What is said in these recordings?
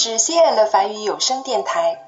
是西安的法语有声电台，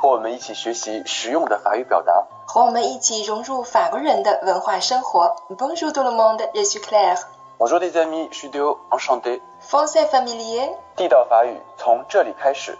和我们一起学习实用的法语表达。和我们一起融入法国人的文化生活。Bonjour tout le monde, je suis Claire. Bonjour les amis, je suis enchanté. Français familier. 地道法语从这里开始。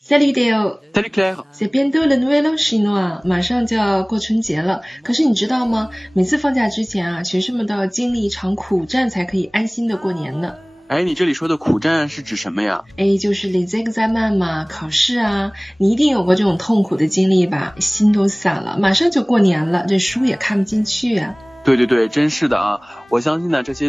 Salut Théo. Salut Claire. C'est bientôt le Nouvel An chinois，马上就要过春节了。可是你知道吗？每次放假之前啊，学生们都要经历一场苦战，才可以安心的过年呢。哎，你这里说的苦战是指什么呀？哎，就是 les examens 嘛，考试啊。你一定有过这种痛苦的经历吧？心都散了，马上就过年了，这书也看不进去啊。对对对，真是的啊！我相信呢，这些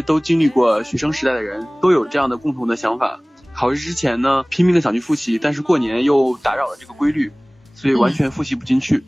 都经历过学生时代的人都有这样的共同的想法。考试之前呢，拼命的想去复习，但是过年又打扰了这个规律，所以完全复习不进去。嗯，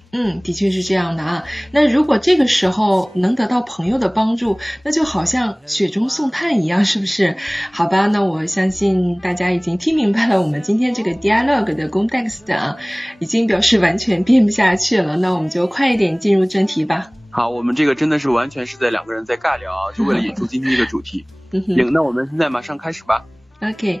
的确是这样的啊。那如果这个时候能得到朋友的帮助，那就好像雪中送炭一样，是不是？好吧，那我相信大家已经听明白了我们今天这个 dialogue 的 context 啊，已经表示完全编不下去了。那我们就快一点进入正题吧。好，我们这个真的是完全是在两个人在尬聊啊，就为了引出今天这个主题。行，那我们现在马上开始吧。Ok,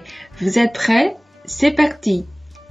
vous êtes prêts? C'est parti.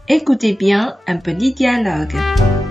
Écoutez bien un petit dialogue.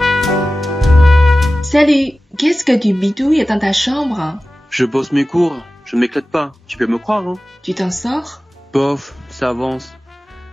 Salut, qu'est-ce que tu bidouilles dans ta chambre? Je bosse mes cours, je ne m'éclate pas, tu peux me croire, hein? Tu t'en sors? Bof, ça avance.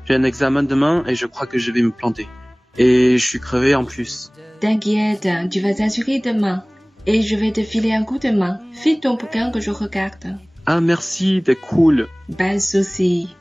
J'ai un examen demain et je crois que je vais me planter. Et je suis crevé en plus. T'inquiète, tu vas t'assurer demain. Et je vais te filer un coup de main. Fais ton bouquin que je regarde. Ah merci, t'es cool. Pas de souci.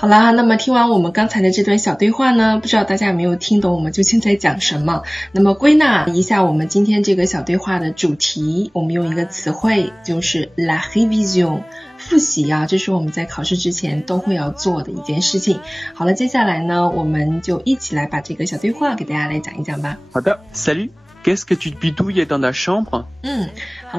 好啦，那么听完我们刚才的这段小对话呢，不知道大家有没有听懂我们究竟在讲什么？那么归纳一下我们今天这个小对话的主题，我们用一个词汇就是 la revision，复习啊，这是我们在考试之前都会要做的一件事情。好了，接下来呢，我们就一起来把这个小对话给大家来讲一讲吧。好的，Salut。Qu'est-ce que tu bidouilles dans ta chambre？嗯，好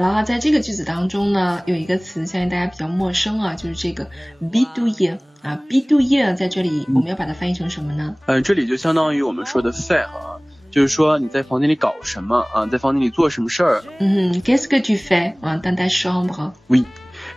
了，在这个句子当中呢，有一个词相信大家比较陌生啊，就是这个 bidouiller 啊，bidouiller 在这里我们要把它翻译成什么呢？嗯，这里就相当于我们说的 faire 啊，就是说你在房间里搞什么啊，在房间里做什么事儿。嗯，Qu'est-ce que tu fais 啊，dans ta chambre？Oui，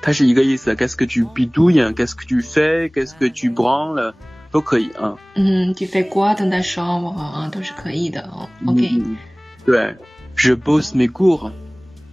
它是一个意思。Qu'est-ce que tu bidouilles？Qu'est-ce que tu fais？Qu'est-ce que tu branles？都可以啊。嗯，tu fais quoi dans ta chambre 啊，都是可以的哦。OK。嗯对，Je bosse mes cours,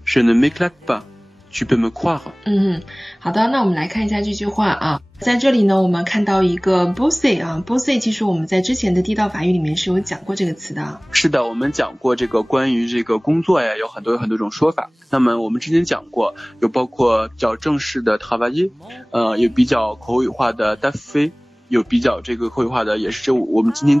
je ne m'éclate pas. Tu peux me croire. 嗯，好的，那我们来看一下这句话啊，在这里呢，我们看到一个 bosser 啊，bosser 其实我们在之前的地道法语里面是有讲过这个词的。是的，我们讲过这个关于这个工作呀，有很多有很多种说法。那么我们之前讲过，有包括比较正式的 travailler，呃，有比较口语化的 d a f e 有比较这个口语化的，也是这我们今天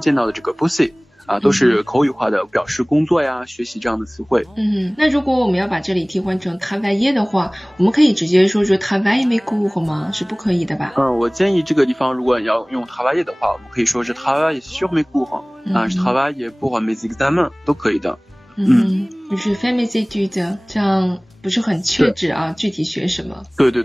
见到的这个 bosser。啊，都是口语化的表示工作呀、学习这样的词汇。嗯，那如果我们要把这里替换成 travailler 的话，我们可以直接说是 travailler mes cours 吗？是不可以的吧？嗯，我建议这个地方如果你要用 travailler 的话，我们可以说是 travailler sur mes cours，啊，是 travailler pour mes examens 都可以的。嗯，就是 fais mes études，这样不是很确指啊，具体学什么？对对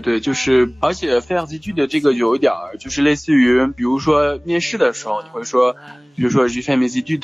对，就是，而且 faire études 的这个有一点儿，就是类似于，比如说面试的时候，你会说。比如说 j fais mes études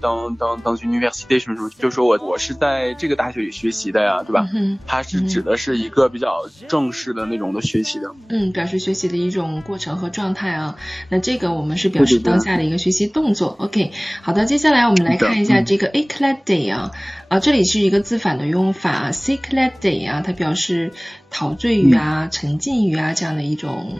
dans dans dans une université 什么什么，就说我我是在这个大学里学习的呀，对吧？嗯、它是指的是一个比较正式的那种的学习的。嗯，表示学习的一种过程和状态啊。那这个我们是表示当下的一个学习动作。OK，好的，接下来我们来看一下这个 éclater 啊，啊，这里是一个自反的用法 s'éclater 啊，它表示陶醉于啊、嗯、沉浸于啊这样的一种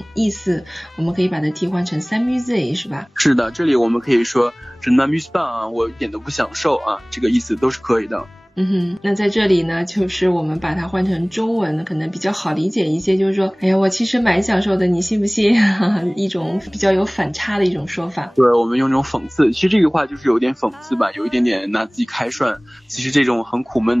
意思。我们可以把它替换成 s'amuser 是吧？是的，这里我们可以说 je ne m'amuse pas 啊，我一点都不享受啊，这个意思都是可以的。嗯哼，那在这里呢，就是我们把它换成中文，可能比较好理解一些，就是说，哎呀，我其实蛮享受的，你信不信？一种比较有反差的一种说法。对，我们用这种讽刺，其实这个话就是有点讽刺吧，有一点点拿自己开涮。其实这种很苦闷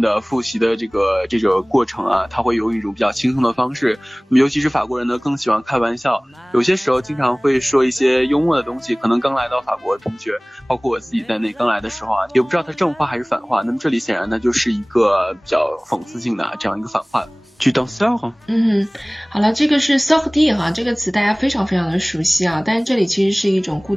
的复习的这个这个过程啊，他会用一种比较轻松的方式。尤其是法国人呢，更喜欢开玩笑，有些时候经常会说一些幽默的东西。可能刚来到法国的同学，包括我自己在内，刚来的时候啊，也不知道他正话还是反话。那么这里显然呢就。就是一个比较讽刺性的这样一个反话。去当 sir。嗯，好了，这个是 sortir 哈，这个词大家非常非常的熟悉啊，但是这里其实是一种固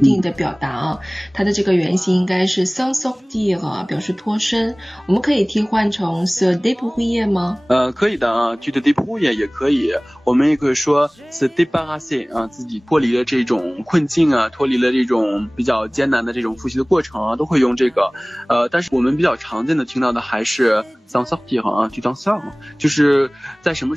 定的表达啊，它的这个原型应该是 sans sortir 啊，表示脱身。我们可以替换成 se débrouiller 吗？呃，可以的啊，去的 débrouiller 也可以，我们也可以说 se débarrasser 啊，自己脱离了这种困境啊，脱离了这种比较艰难的这种复习的过程啊，都会用这个。呃，但是我们比较常见的听到的还是 sans sortir 啊，就当 sans，就是在什么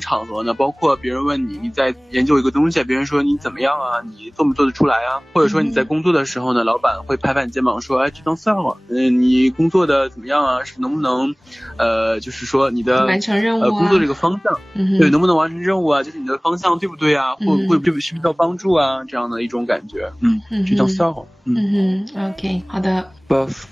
场合呢？包括别人问你你在研究一个东西，别人说你怎么样啊？你做没做得出来啊？或者说你在工作的时候呢，老板会拍拍你肩膀说，哎，就当 sans，嗯，你工作的怎么样啊？是能不能，呃，就是说你的完成任务呃工作这个方向，对，能不能完成任务啊？就是你的方向对不对啊？会会对不需不需要帮助啊？这样的一种感觉，嗯，就叫 sans，嗯哼，OK，好的。Bof,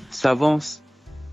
ça avance.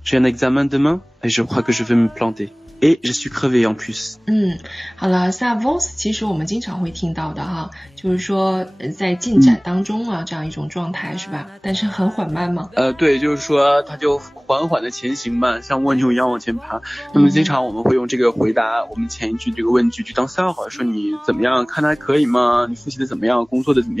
J'ai un examen demain et je crois que je vais me planter. Et je suis crevé en plus. 嗯，好了，savance 其实我们经常会听到的哈，就是说在进展当中啊，这样一种状态是吧？但是很缓慢吗？呃，对，就是说它就缓缓的前行嘛，像蜗牛一样往前爬。那么经常我们会用这个回答我们前一句这个问句，就当笑话，说你怎么样？看的还可以吗？你复习的怎么样？工作的怎么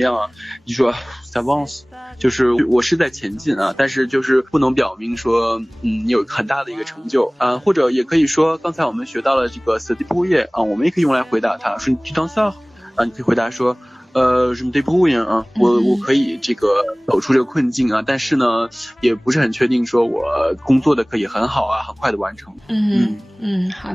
样啊？你说 savance，就是我是在前进啊，但是就是不能表明说嗯你有很大的一个成就啊，或者也可以说。刚才我们学到了这个 s t e p o 业啊，我们也可以用来回答他，说你去当 sal 啊，你可以回答说。呃，什么 d e p o 啊，我我可以这个走出这个困境啊，但是呢，也不是很确定说我工作的可以很好啊，很快的完成。嗯嗯，好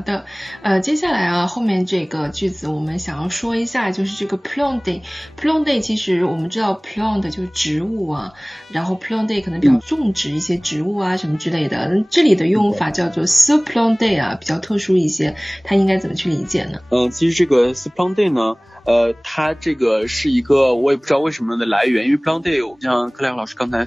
的。呃，接下来啊，后面这个句子我们想要说一下，就是这个 plante，plante 其实我们知道 plant 就是植物啊，然后 plante 可能比较种植一些植物啊什么之类的，这里的用法叫做 s u p l a n t e 啊，比较特殊一些，它应该怎么去理解呢？嗯，其实这个 s u p l a n t e 呢。呃，它这个是一个我也不知道为什么的来源，因为 plant day 像克莱尔老师刚才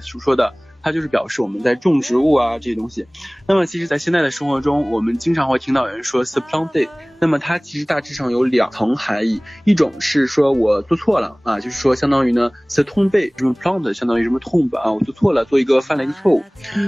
所说的。它就是表示我们在种植物啊这些东西。那么其实，在现在的生活中，我们经常会听到有人说 s u p p l a n t day。那么它其实大致上有两层含义，一种是说我做错了啊，就是说相当于呢 t o m b 什么 plant 相当于什么 tomb 啊，我做错了，做一个犯了一个错误。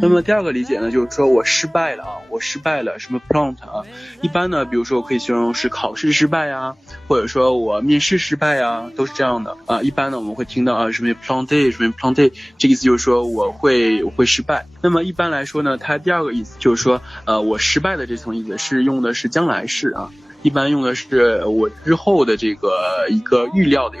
那么第二个理解呢，就是说我失败了啊，我失败了什么 plant 啊。一般呢，比如说我可以形容是考试失败呀，或者说我面试失败呀，都是这样的啊。一般呢，我们会听到啊什么 plant day 什么 plant day，这个意思就是说我会。我会失败。那么一般来说呢，它第二个意思就是说，呃，我失败的这层意思是用的是将来式啊，一般用的是我之后的这个一个预料的一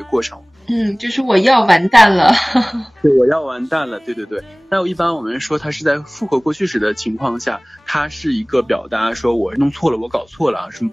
个过程。嗯，就是我要完蛋了。对，我要完蛋了。对对对。那一般我们说它是在复合过去时的情况下，它是一个表达说我弄错了，我搞错了，什么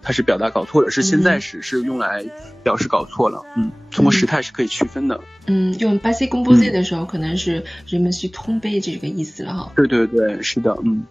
它是表达搞错了，是现在时，是用来表示搞错了。嗯，通过时态是可以区分的。嗯，用 basic composite 的时候，可能是人们去通背这个意思了哈。对对对，是的，嗯。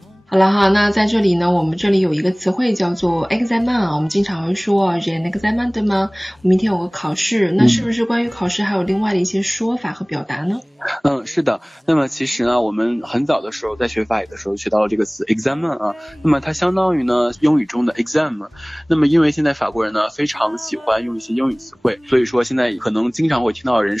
好了哈，那在这里呢，我们这里有一个词汇叫做 exam 啊，我们经常会说 j an exam 对吗？明天有个考试，那是不是关于考试还有另外的一些说法和表达呢？嗯，是的。那么其实呢，我们很早的时候在学法语的时候学到了这个词 exam 啊，那么它相当于呢英语中的 exam。那么因为现在法国人呢非常喜欢用一些英语词汇，所以说现在可能经常会听到人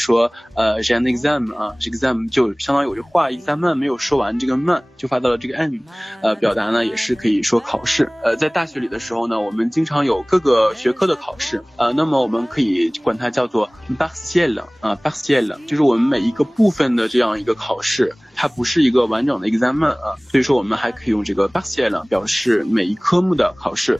说呃 j an exam 啊，exam 就相当于我这话 exam 没有说完，这个 man 就发到了这个 m。呃，表达呢也是可以说考试。呃，在大学里的时候呢，我们经常有各个学科的考试。呃，那么我们可以管它叫做 b a r t i e l 啊 b a r t i e l 就是我们每一个部分的这样一个考试。它不是一个完整的 exam 啊，所以说我们还可以用这个 b a r t i e l 表示每一科目的考试。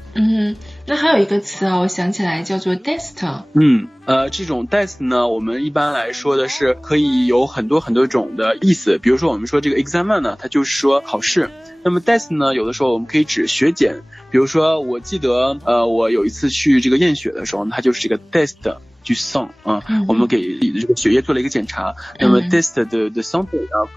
嗯，那还有一个词啊，我想起来叫做 dest。嗯，呃，这种 dest 呢，我们一般来说的是可以有很多很多种的意思。比如说我们说这个 exam 呢，它就是说考试。那么 dest 呢，有的时候我们可以指学检。比如说我记得，呃，我有一次去这个验血的时候，它就是这个 dest。去送啊，我们给这个血液做了一个检查，那么 test 的的 sample 啊，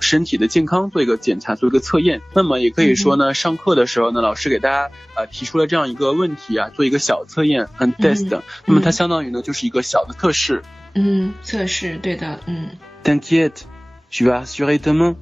身体的健康做一个检查，做一个测验。那么也可以说呢，上课的时候呢，老师给大家呃提出了这样一个问题啊，做一个小测验，很，test。那么它相当于呢就是一个小的测试。嗯，测试，对的，嗯。T'inquiète，je vais assurer demain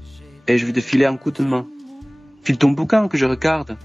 et je vais te filer un coup de main。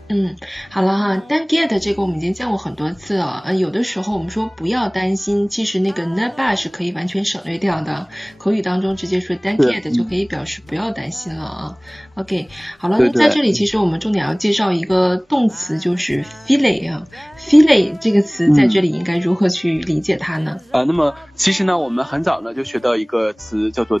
嗯，好了哈，don't get 这个我们已经见过很多次了。呃，有的时候我们说不要担心，其实那个 ne pas 是可以完全省略掉的。口语当中直接说 don't get 就可以表示不要担心了啊。OK，好了，那在这里其实我们重点要介绍一个动词，就是 feel 啊。feel 这个词在这里应该如何去理解它呢？啊，那么其实呢，我们很早呢就学到一个词叫做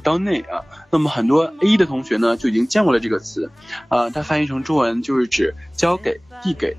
donner 啊。那么很多 A 的同学呢就已经见过了这个词，啊，它翻译成中文就是指交给递给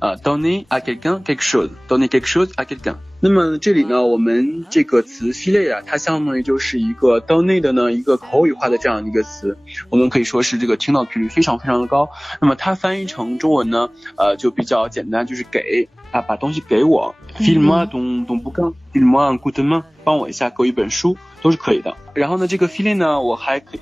呃 don't need i get gun take shoes don't need take shoes i get gun 那么这里呢我们这个词系列啊它相当于就是一个 donate 呢一个口语化的这样一个词我们可以说是这个听到频率非常非常的高。那么它翻译成中文呢呃就比较简单就是给啊把东西给我 fill my don't don't 不刚 fill my good 吗帮我一下给我一本书。都是可以的。然后呢，这个 filer 呢，我还可以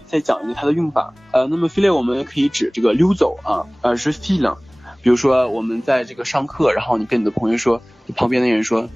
再讲一个它的用法，呃，那么 filer 我们可以指这个溜走啊，呃，是 file。比如说我们在这个上课，然后你跟你的朋友说，旁边的人说，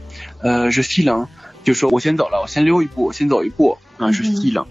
呃，是 file，就说我先走了，我先溜一步，我先走一步，啊，是 file，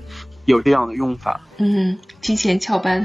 有这样的用法。嗯，提前翘班。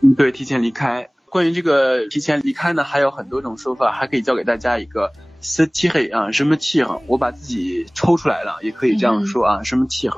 嗯，对，提前离开。关于这个提前离开呢，还有很多种说法，还可以教给大家一个 s t i 啊，什么 t 我把自己抽出来了，也可以这样说啊，什么 t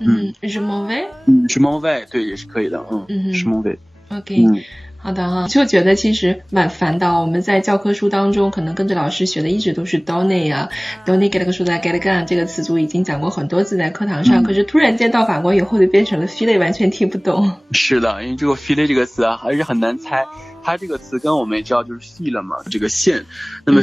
嗯，是 mon v 嗯，是 mon v 对，也是可以的，嗯，是 mon v OK。好的哈，就觉得其实蛮烦的。我们在教科书当中，可能跟着老师学的一直都是 donne 啊，donne get 个数在 get gun 这个词组已经讲过很多次在课堂上，可是突然间到法国以后就变成了 file，完全听不懂。是的，因为这个 file 这个词啊，还是很难猜。它这个词跟我们也知道就是 feel 嘛，这个线。那么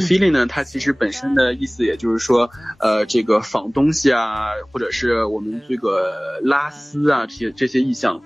feeling 呢，它其实本身的意思也就是说，呃，这个仿东西啊，或者是我们这个拉丝啊，这些这些意象，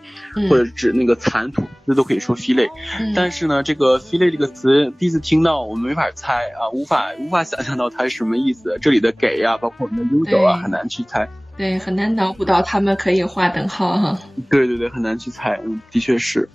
或者指那个蚕吐丝都可以说 feeling。但是呢，这个 feeling 这个词第一次听到，我们没法猜啊，无法无法想象到它是什么意思。这里的给啊，包括我们的溜走啊，很难去猜。对，很难脑补到他们可以划等号哈。对对对，很难去猜，嗯，的确是。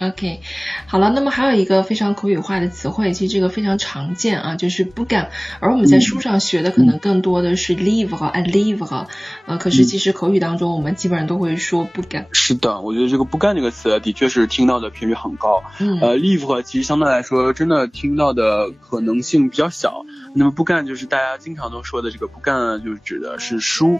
OK，好了，那么还有一个非常口语化的词汇，其实这个非常常见啊，就是不干。而我们在书上学的可能更多的是 leave 和 I leave 哈，呃，可是其实口语当中我们基本上都会说不干。是的，我觉得这个不干这个词的确是听到的频率很高。嗯。呃，leave 其实相对来说真的听到的可能性比较小。那么不干就是大家经常都说的这个不干，就是指的是书。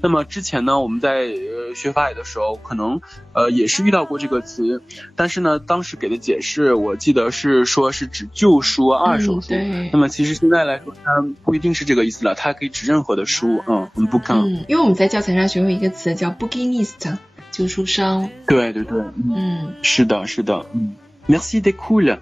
那么之前呢，我们在呃学法语的时候，可能呃也是遇到过这个词，但是呢。当时给的解释，我记得是说是指旧书、二手书。那么其实现在来说，它不一定是这个意思了，它可以指任何的书。嗯，我们不看。嗯，因为我们在教材上学会一个词叫 “bouquiniste”，旧书商。对对对。嗯，是的，是的。嗯，Merci de cool。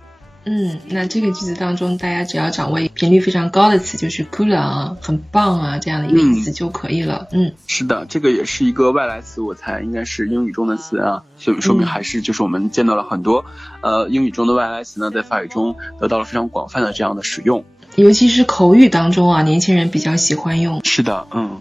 嗯，那这个句子当中，大家只要掌握频率非常高的词，就是 cool 啊，很棒啊这样的一个意思就可以了。嗯，是的，这个也是一个外来词，我猜应该是英语中的词啊，所以说明还是就是我们见到了很多呃英语中的外来词呢，在法语中得到了非常广泛的这样的使用，尤其是口语当中啊，年轻人比较喜欢用。是的，嗯。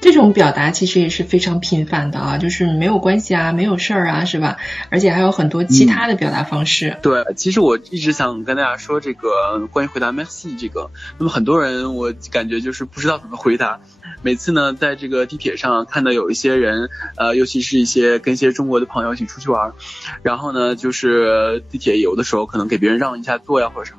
这种表达其实也是非常频繁的啊，就是没有关系啊，没有事儿啊，是吧？而且还有很多其他的表达方式。对，其实我一直想跟大家说这个关于回答 merci 这个，那么很多人我感觉就是不知道怎么回答。每次呢，在这个地铁上看到有一些人，呃，尤其是一些跟一些中国的朋友一起出去玩，然后呢，就是地铁有的时候可能给别人让一下座呀或者什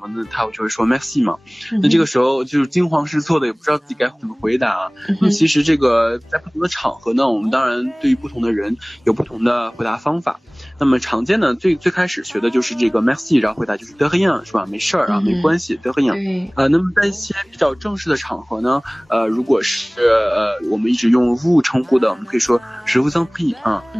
么的，他就会说 “maxi” 嘛。那这个时候就是惊慌失措的，也不知道自己该怎么回答。那其实这个在不同的场合呢，我们当然对于不同的人有不同的回答方法。那么常见的最最开始学的就是这个 maxi，然后回答就是 de rien，是吧？没事儿啊，没关系，de rien。呃，那么在一些比较正式的场合呢，呃，如果是呃我们一直用 vous 称呼的，我们可以说 vous en prie 啊，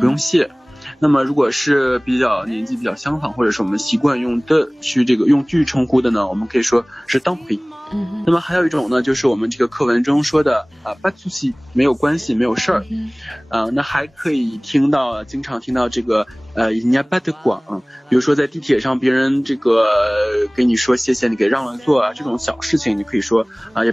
不用谢。那么如果是比较年纪比较相仿，或者是我们习惯用的去这个用句称呼的呢，我们可以说是 d o n t prie。嗯，那么还有一种呢，就是我们这个课文中说的啊，不苏西，没有关系，没有事儿。嗯，啊，那还可以听到，经常听到这个呃，人家巴德广，比如说在地铁上，别人这个给你说谢谢，你给让了座啊，这种小事情，你可以说啊，也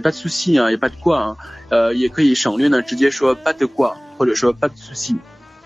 巴苏西啊，也巴德广，呃，也可以省略呢，直接说巴德广，或者说巴苏西。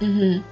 嗯哼。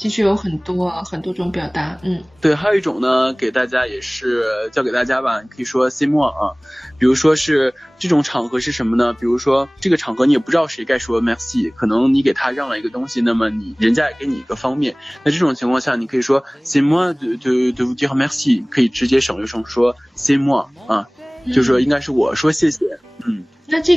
其实有很多很多种表达，嗯，对，还有一种呢，给大家也是教给大家吧，可以说 say more 啊，比如说是这种场合是什么呢？比如说这个场合你也不知道谁该说 merci，可能你给他让了一个东西，那么你人家也给你一个方面，那这种情况下你可以说 say more de de de dire merci，可以直接省略成说 more 啊，就说应该是我说谢谢，嗯。那这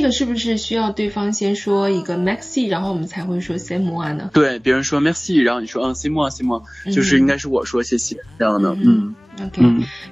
个是不是需要对方先说一个 Maxi，然后我们才会说 say more 呢？对，别人说 Maxi，然后你说嗯 say more say more，就是应该是我说谢谢这样的。嗯，OK。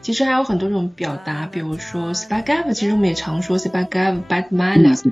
其实还有很多种表达，比如说 s p a g a v 其实我们也常说 s p a g a v bad man，是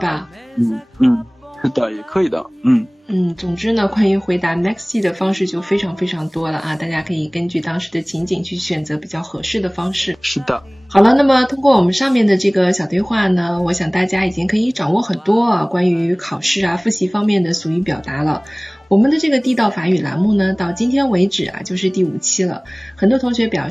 吧？嗯嗯，是的，也可以的。嗯。嗯，总之呢，关于回答 Maxi 的方式就非常非常多了啊，大家可以根据当时的情景去选择比较合适的方式。是的。好了，那么通过我们上面的这个小对话呢，我想大家已经可以掌握很多啊关于考试啊复习方面的俗语表达了。我们的这个地道法语栏目呢，到今天为止啊，就是第五期了。很多同学表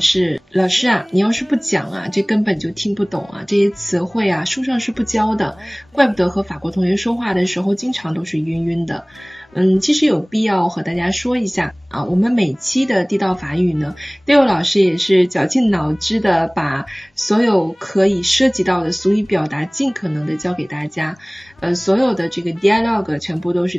示，老师啊，你要是不讲啊，这根本就听不懂啊，这些词汇啊，书上是不教的，怪不得和法国同学说话的时候，经常都是晕晕的。嗯，其实有必要和大家说一下啊，我们每期的地道法语呢，Dale 老师也是绞尽脑汁的把所有可以涉及到的俗语表达尽可能的教给大家。呃，所有的这个 dialog 全部都是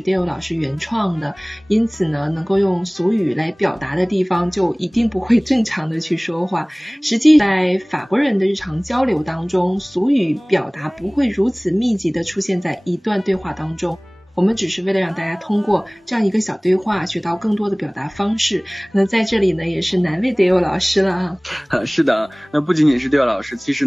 Dale 老师原创的，因此呢，能够用俗语来表达的地方，就一定不会正常的去说话。实际在法国人的日常交流当中，俗语表达不会如此密集的出现在一段对话当中。我们只是为了让大家通过这样一个小对话学到更多的表达方式。那在这里呢，也是难为德友老师了啊。是的，那不仅仅是德友老师，其实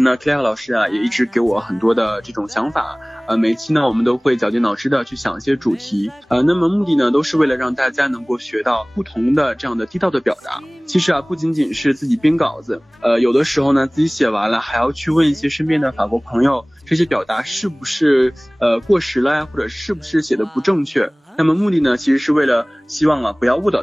呢，Claire 老师啊，也一直给我很多的这种想法。呃，每期呢，我们都会绞尽脑汁的去想一些主题。呃，那么目的呢，都是为了让大家能够学到不同的这样的地道的表达。其实啊，不仅仅是自己编稿子，呃，有的时候呢，自己写完了还要去问一些身边的法国朋友。这些表达是不是呃过时了呀，或者是不是写的不正确？那么目的呢，其实是为了希望啊不要误导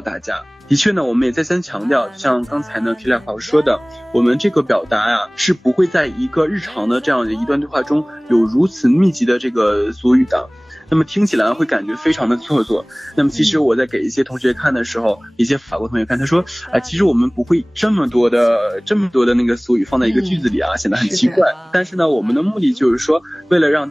大家。的确呢，我们也再三强调，像刚才呢皮 i 老师说的，我们这个表达啊是不会在一个日常的这样的一段对话中有如此密集的这个俗语的。那么听起来会感觉非常的做作。那么其实我在给一些同学看的时候，一些法国同学看，他说，哎，其实我们不会这么多的这么多的那个俗语放在一个句子里啊，显得很奇怪。但是呢，我们的目的就是说，为了让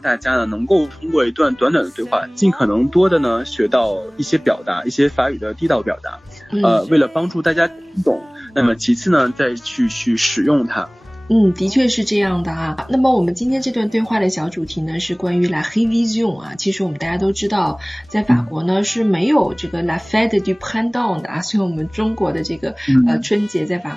大家呢能够通过一段短短的对话，尽可能多的呢学到一些表达，一些法语的地道表达。呃，为了帮助大家听懂，那么其次呢，再去去使用它。嗯，的确是这样的啊。那么我们今天这段对话的小主题呢，是关于 la révision 啊。其实我们大家都知道，在法国呢是没有这个 la fête du printemps 的啊，所以我们中国的这个呃春节在法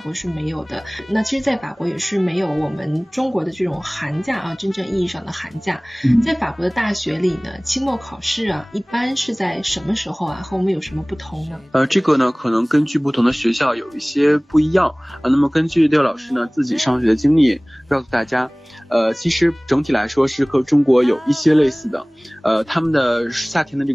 国是没有的。那其实，在法国也是没有我们中国的这种寒假啊，真正意义上的寒假。在法国的大学里呢，期末考试啊，一般是在什么时候啊？和我们有什么不同呢？呃，这个呢，可能根据不同的学校有一些不一样啊。那么根据廖老师呢自己上学。经历告诉大家，呃，其实整体来说是和中国有一些类似的，呃，他们的夏天的这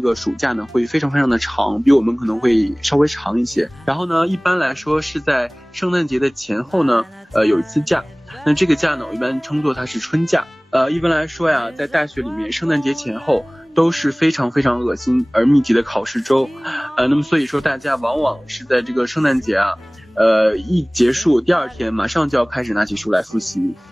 个暑假呢会非常非常的长，比我们可能会稍微长一些。然后呢，一般来说是在圣诞节的前后呢，呃，有一次假。那这个假呢，我一般称作它是春假。呃，一般来说呀，在大学里面，圣诞节前后都是非常非常恶心而密集的考试周。呃，那么所以说大家往往是在这个圣诞节啊。呃，一结束，第二天马上就要开始拿起书来复习。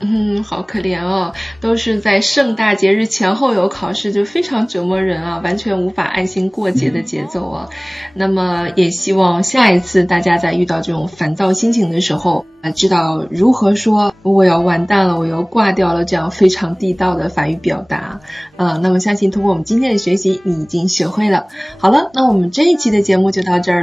嗯，好可怜哦，都是在盛大节日前后有考试，就非常折磨人啊，完全无法安心过节的节奏啊。那么也希望下一次大家在遇到这种烦躁心情的时候，呃，知道如何说我要完蛋了，我要挂掉了这样非常地道的法语表达。呃，那么相信通过我们今天的学习，你已经学会了。好了，那我们这一期的节目就到这儿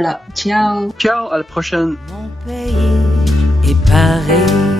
了 prochaine。pays et Paris.